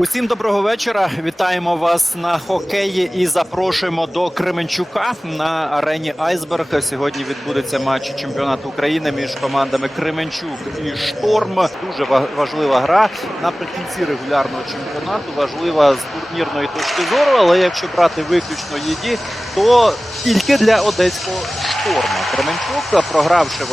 Усім доброго вечора. Вітаємо вас на хокеї і запрошуємо до Кременчука на арені Айсберг. Сьогодні відбудеться матч чемпіонату України між командами Кременчук і Шторм. Дуже ва- важлива гра наприкінці регулярного чемпіонату. Важлива з турнірної точки зору, але якщо брати виключно її, то тільки для одеського шторма. Кременчук, програвши в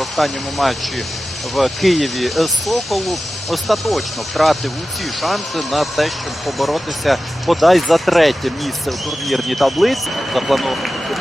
останньому матчі в Києві Соколу, остаточно втратив усі шанси на те, щоб поборотися бодай за третє місце в турнірній таблиці. Заплановано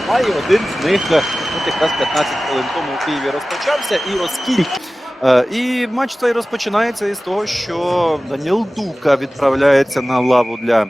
два, і один з них от якраз 15 хвилин тому у Києві розпочався. І оскільки Е, І матч цей розпочинається із того, що Даніл Дука відправляється на лаву для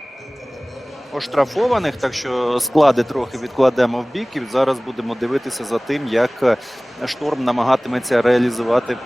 оштрафованих, так що склади трохи відкладемо в бік, і зараз будемо дивитися за тим, як е, шторм намагатиметься реалізувати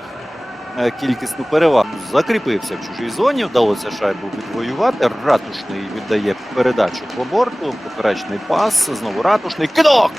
е, кількісну перевагу. Закріпився в чужій зоні, вдалося шайбу відвоювати. Ратушний віддає передачу по борту, поперечний пас, знову ратушний кидок!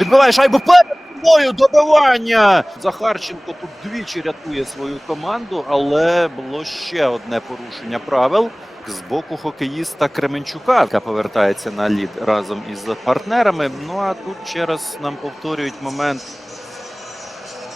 Відбиває шайбу перед собою, добивання! Захарченко тут двічі рятує свою команду, але було ще одне порушення правил з боку хокеїста Кременчука, яка повертається на лід разом із партнерами. Ну а тут ще раз нам повторюють момент.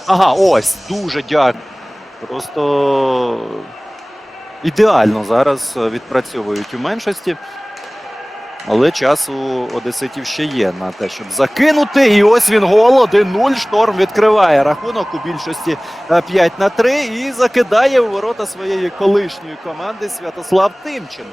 Ага, ось дуже дякую. Просто ідеально зараз відпрацьовують у меншості. Але часу одеситів ще є на те, щоб закинути. І ось він гол 1-0. Шторм відкриває рахунок у більшості е, 5 на 3 і закидає у ворота своєї колишньої команди Святослав Тимченко.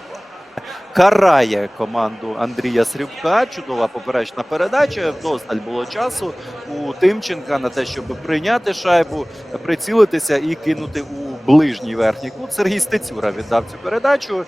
Карає команду Андрія Срібка. Чудова поперечна передача. Вдосталь було часу у Тимченка на те, щоб прийняти шайбу, прицілитися і кинути у ближній верхній кут. Сергій Стецюра віддав цю передачу.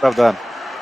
Правда,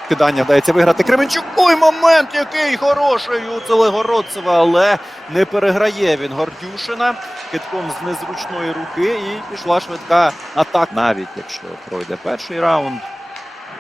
кидання вдається виграти Кременчуку. І момент, який хороший у Целегородцева, але не переграє він Гордюшина китком з незручної руки. І пішла швидка атака. Навіть якщо пройде перший раунд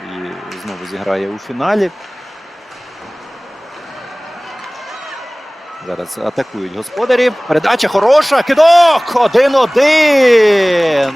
і знову зіграє у фіналі. Зараз атакують господарі. Передача хороша. Кидок! 1-1.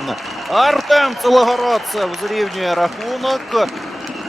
Артем Целогородцев зрівнює рахунок.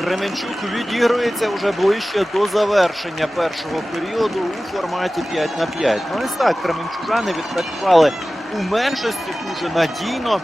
Кременчук відігрується вже ближче до завершення першого періоду у форматі 5 на 5. Ну ось так кременчужани відпрацювали у меншості дуже надійно.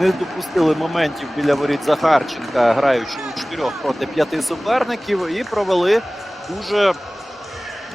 Не допустили моментів біля воріт Захарченка, граючи у 4 проти 5 суперників, і провели дуже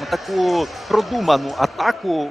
таку продуману атаку.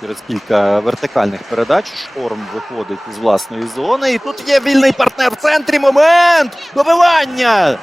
Через кілька вертикальних передач шторм виходить з власної зони. І тут є вільний партнер в центрі. Момент! Добивання!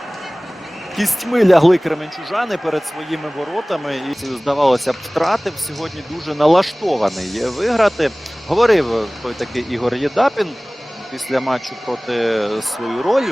Кістьми лягли кременчужани перед своїми воротами. І здавалося б, втратив сьогодні дуже налаштований виграти. Говорив той такий Ігор Єдапін після матчу проти свою роль.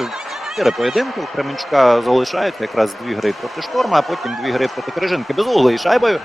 Чотири поєдинки у Кременчука залишаються якраз дві гри проти шторма, а потім дві гри проти Крижинки. Без угли і шайбою.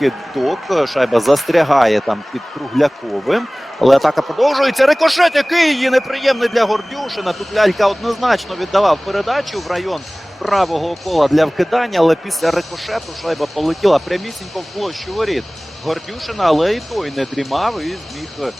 Кидок. Шайба застрягає там під Кругляковим. Але атака продовжується. Рикошет, який її неприємний для Гордюшина. Тут лялька однозначно віддавав передачу в район правого кола для вкидання, але після рикошету шайба полетіла прямісінько в площу воріт Гордюшина, але і той не дрімав і зміг е,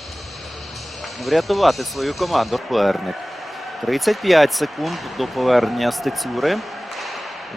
врятувати свою команду. Суперник. 35 секунд до повернення Стецюри.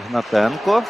Гнатенко.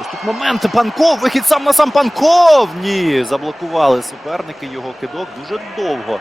Ось тут момент. Панков. Вихід сам на сам Панков. Ні. Заблокували суперники. Його кидок дуже довго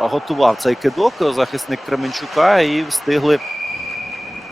готував цей кидок. Захисник Кременчука і встигли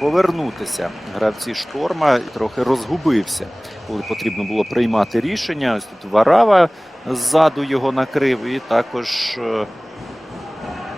повернутися. Гравці шторма трохи розгубився, коли потрібно було приймати рішення. Ось тут Варава ззаду його накрив, і також.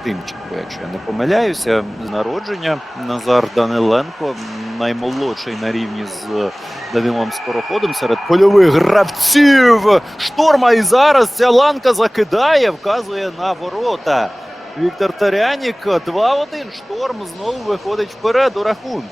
Тимченко, якщо я не помиляюся, народження Назар Даниленко, наймолодший на рівні з Данилом Скороходом серед польових гравців шторма. І зараз ця ланка закидає, вказує на ворота. Віктор Тарянік 2-1. Шторм знову виходить вперед у рахунку.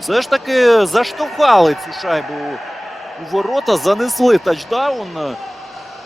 Все ж таки заштовхали цю шайбу у ворота, занесли тачдаун.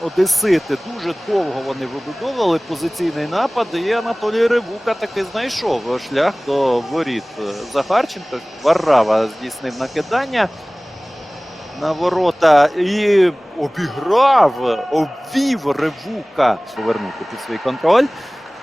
Одесити дуже довго вони вибудовували позиційний напад, і Анатолій Ривука таки знайшов шлях до воріт Захарченка. Варрава здійснив накидання. на ворота і обіграв, обвів Ревука. Повернути під свій контроль.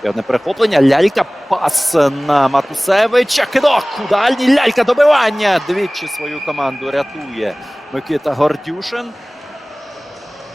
І одне перехоплення. Лялька пас на Матусевича. Кидок у дальній лялька добивання. Двічі свою команду рятує Микита Гордюшин.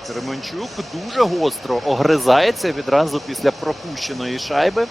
Кременчук дуже гостро огризається відразу після пропущеної шайби.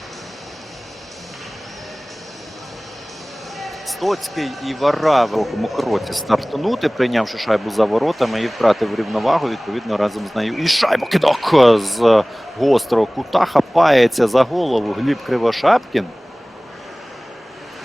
Стоцький і Вара в рокому кроці стартанути, прийнявши шайбу за воротами і втратив рівновагу, відповідно, разом з нею. І шайбу кидок з гострого кута хапається за голову Гліб Кривошапкін.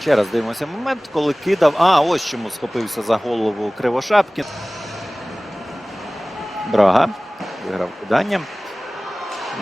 Ще раз дивимося момент, коли кидав. А, ось чому схопився за голову Кривошапкін. Брага виграв киданням.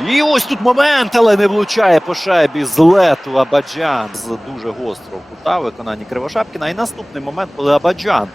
І ось тут момент, але не влучає по шайбі з лету Абаджан з дуже гострого кута в виконанні Кривошапкіна. І наступний момент, коли Абаджан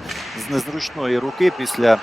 з незручної руки після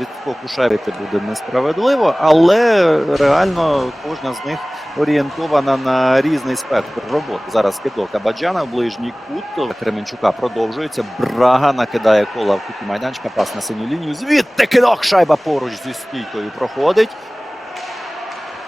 відскоку шайби буде несправедливо, але реально кожна з них орієнтована на різний спектр роботи. Зараз кидок Абаджана в ближній кут. Кременчука продовжується. Брага накидає кола в куті майданчика. Пас на синю лінію. Звідти кидок шайба поруч зі стійкою проходить.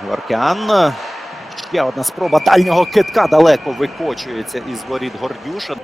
Варкян. Ще одна спроба дальнього китка далеко викочується із воріт Гордюшин.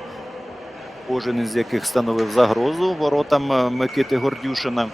Кожен із яких становив загрозу воротам е, Микити Гордюшина.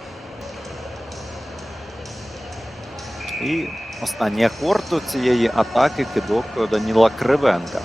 І останній акорд цієї атаки кидок Даніла Кривенка.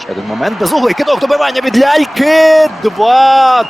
Ще один момент. Безуглий кидок добивання від ляльки. 2-2.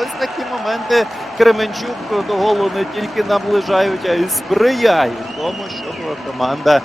Ось такі моменти Кременчук до голу не тільки наближають, а й сприяють тому, щоб команда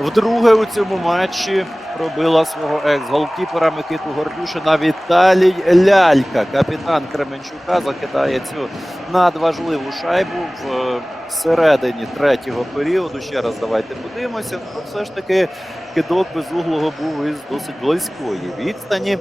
вдруге у цьому матчі пробила свого екс-голкіпера Микиту Гордюшина Віталій Лялька. Капітан Кременчука закидає цю надважливу шайбу в е, середині третього періоду. Ще раз давайте подивимося. Ну, все ж таки кидок безуглого був із досить близької відстані.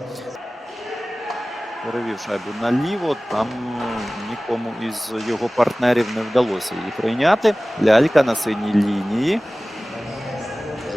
Перевів шайбу наліво. Там е, нікому із його партнерів не вдалося її прийняти. Лялька на синій лінії.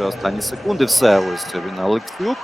Вже останні секунди. Все ось він Олексюк.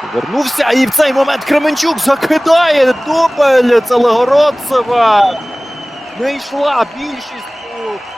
Повернувся і в цей момент Кременчук закидає дубль Целегородцева. Не йшла більшість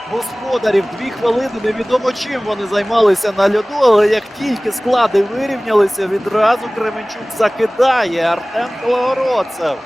у господарів. Дві хвилини. Невідомо чим вони займалися на льоду, але як тільки склади вирівнялися, відразу Кременчук закидає Артем Целегородцев.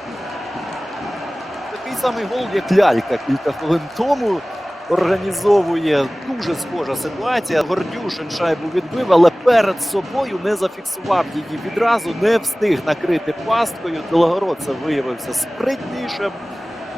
Такий самий гол, як лялька кілька хвилин тому організовує дуже схожа ситуація. Гордюшин шайбу відбив, але перед собою не зафіксував її відразу, не встиг накрити пасткою. Телегородцев виявився спритнішим.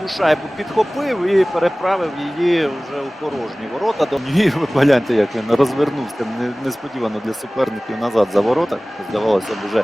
Ту шайбу підхопив і переправив її вже у порожні ворота. Ні, ви погляньте, як він розвернувся несподівано для суперників назад за ворота. Здавалося б, вже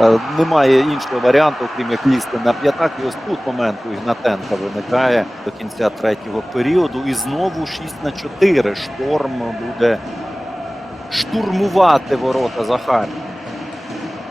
е, немає іншого варіанту, окрім як лізти на п'ятак. І ось тут момент у Ігнатенка виникає до кінця третього періоду. І знову 6 на 4. Шторм буде штурмувати ворота Захарі.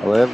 Але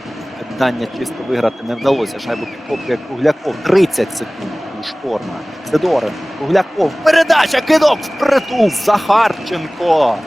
питання чисто виграти не вдалося. Шайбу підхоплює Кругляков. 30 секунд шторма. Сидорин. Кугляков. Передача, кидок впритул. Захарченко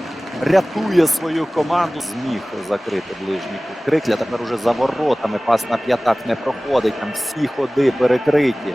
рятує свою команду. Зміг закрити ближній кут Крикля. Тепер уже за воротами. Пас на п'ятак не проходить. Там всі ходи перекриті.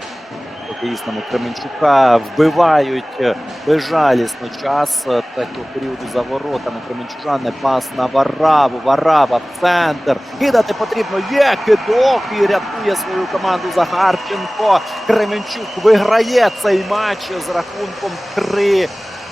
Хокеїстами Кременчука вбивають е, безжалісно час е, третього періоду за воротами. Кременчужани пас на Вараву. Варава в центр. Кидати потрібно. Є кидок і рятує свою команду Захарченко. Кременчук виграє цей матч з рахунком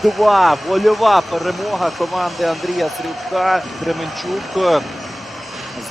3-2. Вольова перемога команди Андрія Срюка. Кременчук е,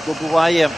здобуває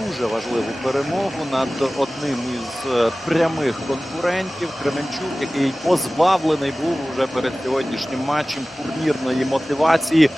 дуже важливу перемогу над одним із е, прямих конкурентів Кременчук, який позбавлений був уже перед сьогоднішнім матчем турнірної мотивації.